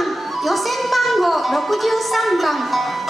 番予選番号63番。